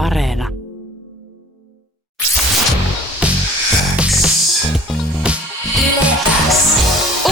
Areena.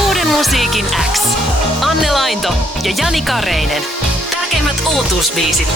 Uuden musiikin X. Anne Lainto ja Jani Kareinen. Tärkeimmät uutuusbiisit.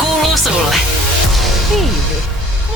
Kuuluu sulle. Viivi.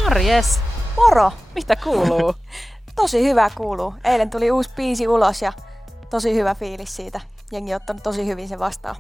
Morjes. Moro! Mitä kuuluu? Tosi hyvä kuuluu. Eilen tuli uusi biisi ulos ja tosi hyvä fiilis siitä. Jengi on ottanut tosi hyvin sen vastaan.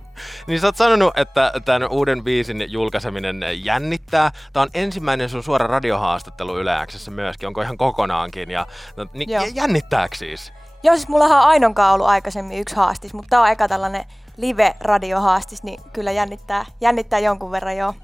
Niin sä oot sanonut, että tämän uuden biisin julkaiseminen jännittää. Tämä on ensimmäinen sun suora radiohaastattelu Yle X:ssä myöskin. Onko ihan kokonaankin? Ja, no, niin, Joo. jännittääkö siis? Joo, siis mullahan on Ainonkaan ollut aikaisemmin yksi haastis, mutta tää on eka tällainen live-radiohaastis, niin kyllä jännittää, jännittää jonkun verran joo.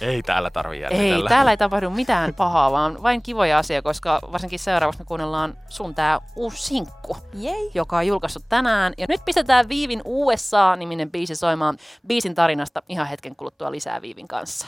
Ei täällä tarvi ei, täällä ei tapahdu mitään pahaa, vaan vain kivoja asioita, koska varsinkin seuraavaksi me kuunnellaan sun tää uusi sinkku, Jei! joka on julkaissut tänään. Ja nyt pistetään Viivin USA-niminen biisi soimaan biisin tarinasta ihan hetken kuluttua lisää Viivin kanssa.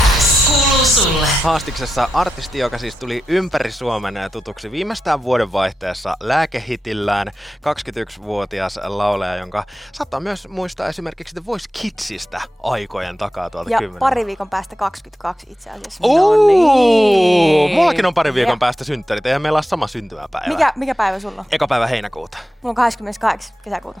Kuuluu sulle. Haastiksessa artisti, joka siis tuli ympäri Suomen tutuksi viimeistään vuodenvaihteessa lääkehitillään, 21-vuotias laulaja, jonka saattaa myös muistaa esimerkiksi The Voice Kidsistä aikojen takaa tuolta Ja 10. pari viikon päästä 22 itse asiassa. No niin. Mullakin on pari viikon päästä synttärit, eihän meillä ole sama syntymäpäivä. Mikä, mikä päivä sulla on? Eka päivä heinäkuuta. Mulla on 28. kesäkuuta.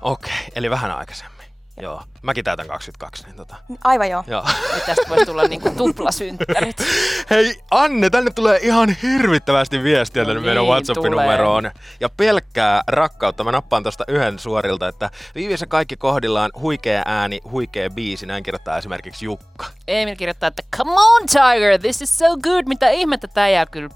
Okei, eli vähän aikaisemmin. Joo. Mäkin täytän 22, niin tota. Aivan joo. Joo. Nyt tästä voisi tulla niinku tuplasynttärit. Hei Anne, tänne tulee ihan hirvittävästi viestiä No tänne meidän niin, WhatsApp-numeroon. Ja pelkkää rakkautta. Mä nappaan tosta yhden suorilta, että Viivissä kaikki kohdillaan huikea ääni, huikea biisi. Näin kirjoittaa esimerkiksi Jukka. Emil kirjoittaa, että come on Tiger, this is so good, mitä ihmettä tää jää kyllä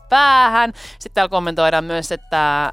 päähän. Sitten täällä kommentoidaan myös, että äh,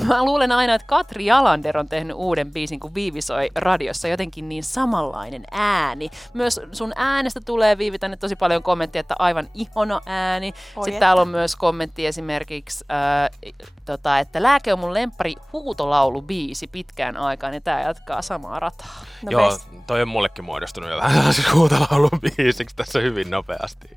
mä luulen aina, että Katri Jalander on tehnyt uuden biisin, kun Viivi soi radiossa jotenkin niin samanlainen ääni. Myös sun äänestä tulee Viivi tänne tosi paljon kommenttia, että aivan ihona ääni. Oi Sitten että. täällä on myös kommentti esimerkiksi, äh, tota, että Lääke on mun lempari huutolaulubiisi pitkään aikaan, ja tää jatkaa samaa rataa. No Joo, best. toi on mullekin muodostunut jo vähän siis huutolaulun biisiksi tässä hyvin nopeasti.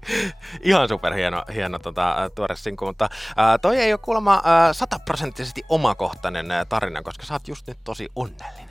Ihan superhieno hieno tota, tuore sinkku, mutta ää, toi ei ole kuulemma ä, sataprosenttisesti omakohtainen tarina, koska sä oot just nyt tosi onnellinen.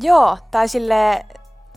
Joo, tai sille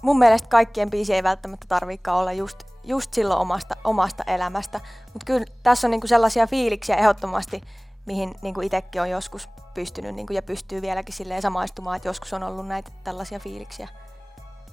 mun mielestä kaikkien biisi ei välttämättä tarviikaan olla just, just silloin omasta, omasta elämästä. Mutta kyllä tässä on niinku sellaisia fiiliksiä ehdottomasti, mihin niinku itsekin on joskus pystynyt niinku, ja pystyy vieläkin silleen samaistumaan, että joskus on ollut näitä tällaisia fiiliksiä,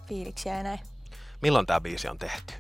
fiiliksiä ja näin. Milloin tämä biisi on tehty?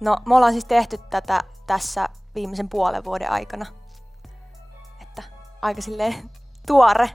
No, me ollaan siis tehty tätä tässä viimeisen puolen vuoden aikana. Että aika silleen tuore.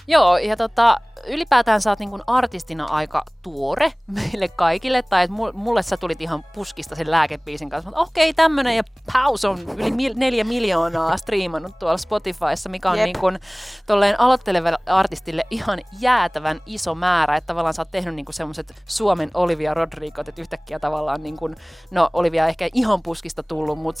Joo, ja tota, ylipäätään sä oot niin artistina aika tuore meille kaikille, tai että mulle sä tulit ihan puskista sen lääkebiisin kanssa, mutta okei, tämmönen, ja Paus on yli mil, neljä miljoonaa striimannut tuolla Spotifyssa, mikä on Jep. niin kuin, tolleen aloittelevalle artistille ihan jäätävän iso määrä, että tavallaan sä oot tehnyt niin semmoiset Suomen Olivia Rodrigot, että yhtäkkiä tavallaan, niin kuin, no Olivia ehkä ihan puskista tullut, mutta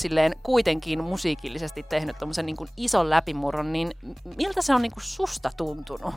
silleen kuitenkin musiikillisesti tehnyt tommosen niin kuin ison läpimurron, niin miltä se on niin kuin susta tuntunut?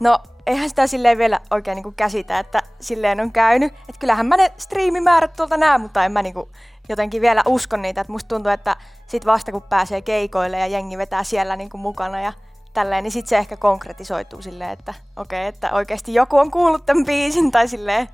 No, eihän sitä silleen vielä oikein niinku käsitä, että silleen on käynyt. Että kyllähän mä ne striimimäärät tuolta näen, mutta en mä niinku jotenkin vielä uskon niitä. Että musta tuntuu, että sit vasta kun pääsee keikoille ja jengi vetää siellä niinku mukana ja tälleen, niin sit se ehkä konkretisoituu silleen, että okei, että oikeasti joku on kuullut tämän biisin tai silleen.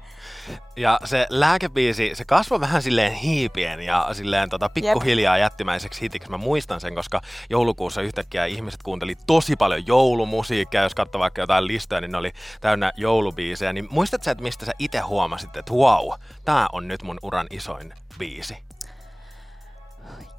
Ja se lääkebiisi, se kasvoi vähän silleen hiipien ja silleen tota, pikkuhiljaa jättimäiseksi hitiksi. Mä muistan sen, koska joulukuussa yhtäkkiä ihmiset kuunteli tosi paljon joulumusiikkia. Jos katsoo vaikka jotain listoja, niin ne oli täynnä joulubiisejä. Niin muistatko sä, että mistä sä itse huomasit, että wow, tää on nyt mun uran isoin biisi?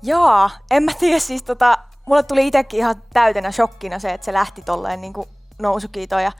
Jaa, en mä tiedä siis tota, mulle tuli itekin ihan täytenä shokkina se, että se lähti tolleen niinku nousukiitoon ja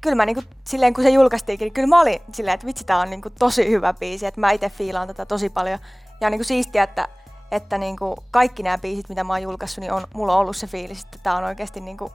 kyllä mä niinku, silleen kun se julkaistiinkin, niin kyllä mä olin silleen, että vitsi tää on niinku tosi hyvä biisi, että mä itse fiilaan tätä tosi paljon. Ja on niinku siistiä, että, että niinku kaikki nämä biisit, mitä mä oon julkaissut, niin on, mulla on ollut se fiilis, että tää on oikeasti niinku,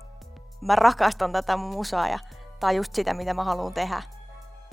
mä rakastan tätä mun musaa ja tää on just sitä, mitä mä haluan tehdä.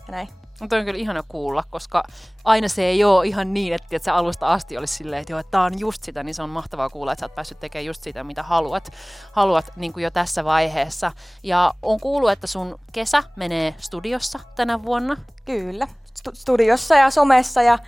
Ja näin. Mutta on kyllä ihana kuulla, koska aina se ei ole ihan niin, että, että se alusta asti olisi silleen, että, joo, että tämä on just sitä, niin se on mahtavaa kuulla, että sä oot päässyt tekemään just sitä, mitä haluat, haluat niin kuin jo tässä vaiheessa. Ja on kuullut, että sun kesä menee studiossa tänä vuonna. Kyllä, Stu- studiossa ja somessa ja,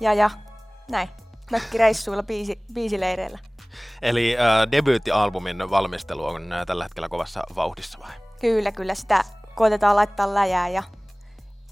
ja, ja näin. Mökkireissuilla, biisi, biisileireillä. Eli äh, debyyttialbumin valmistelu on äh, tällä hetkellä kovassa vauhdissa vai? Kyllä, kyllä sitä koitetaan laittaa läjää ja,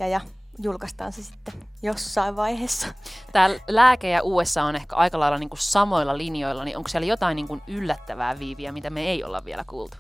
ja, ja julkaistaan se sitten jossain vaiheessa. Tää lääke ja USA on ehkä aika lailla niin kuin samoilla linjoilla, niin onko siellä jotain niin kuin yllättävää viiviä, mitä me ei olla vielä kuultu?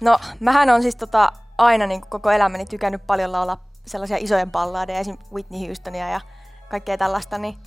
No, mähän on siis tota, aina niin kuin koko elämäni tykännyt paljon laulaa sellaisia isojen balladeja, esim. Whitney Houstonia ja kaikkea tällaista, niin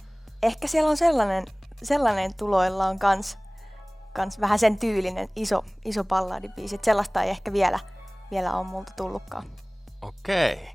ehkä siellä on sellainen, sellainen tuloilla on kans, kans vähän sen tyylinen iso, iso balladibiisi, että sellaista ei ehkä vielä, vielä ole multa tullutkaan. Okei,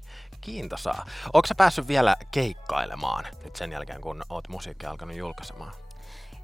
kiintosaa. Onko sä päässyt vielä keikkailemaan nyt sen jälkeen, kun oot musiikkia alkanut julkaisemaan?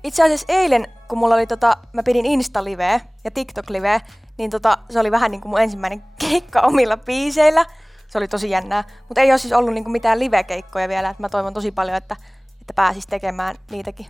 Itse asiassa eilen, kun mulla oli tota, mä pidin Insta-liveä ja TikTok-liveä, niin tota, se oli vähän niin kuin mun ensimmäinen keikka omilla biiseillä. Se oli tosi jännää, mutta ei ole siis ollut niin kuin mitään live-keikkoja vielä, että mä toivon tosi paljon, että, että pääsis tekemään niitäkin.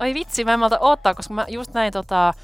Oi vitsi, mä en malta ottaa, koska mä just näin tota,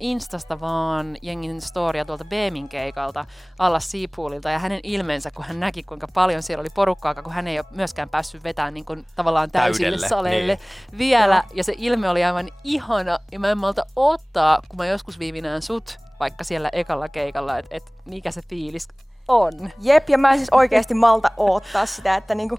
Instasta vaan jengin storia tuolta Beemin keikalta alla Seapoolilta ja hänen ilmeensä, kun hän näki kuinka paljon siellä oli porukkaa, kun hän ei ole myöskään päässyt vetämään niin kuin, tavallaan täysille Täydelle, saleille niin. vielä. Joo. Ja se ilme oli aivan ihana ja mä en malta ottaa, kun mä joskus viivinään sut vaikka siellä ekalla keikalla, että et mikä se fiilis on. Jep, ja mä en siis oikeasti malta oottaa sitä, että niinku,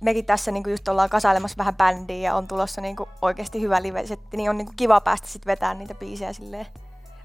mekin tässä niinku just ollaan kasailemassa vähän bändiä ja on tulossa niinku oikeasti hyvä live-setti, niin on niinku kiva päästä sitten vetämään niitä biisejä silleen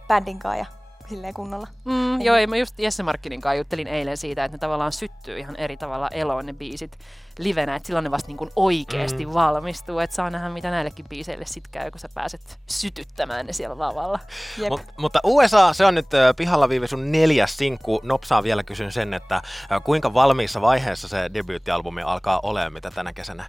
bändin kanssa ja silleen kunnolla. Mm, Ei. joo, ja mä just Jesse Markkinin kanssa juttelin eilen siitä, että ne tavallaan syttyy ihan eri tavalla eloon ne biisit livenä, että silloin ne vasta niin kuin oikeasti Mm. valmistuu, että saa nähdä mitä näillekin biiseille sit käy, kun sä pääset sytyttämään ne siellä lavalla. Jep. Mut, mutta USA, se on nyt pihalla viivi sun neljäs sinkku. Nopsaan vielä kysyn sen, että kuinka valmiissa vaiheessa se debyyttialbumi alkaa olemaan, mitä tänä kesänä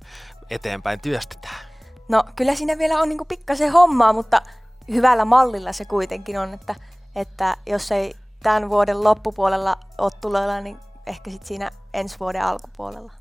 eteenpäin työstetään? No kyllä siinä vielä on niinku pikkasen hommaa, mutta hyvällä mallilla se kuitenkin on, että, että jos ei tämän vuoden loppupuolella ole tuloilla, niin ehkä sitten siinä ensi vuoden alkupuolella.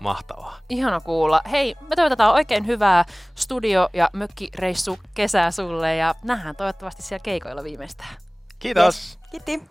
Mahtavaa. Ihana kuulla. Hei, me toivotetaan oikein hyvää studio- ja mökkireissu kesää sulle ja nähdään toivottavasti siellä keikoilla viimeistään. Kiitos. Kiitti!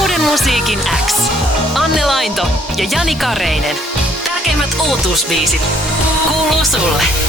Uuden musiikin X. Anne Lainto ja Jani Kareinen. Tärkeimmät uutuusbiisit kuuluu sulle.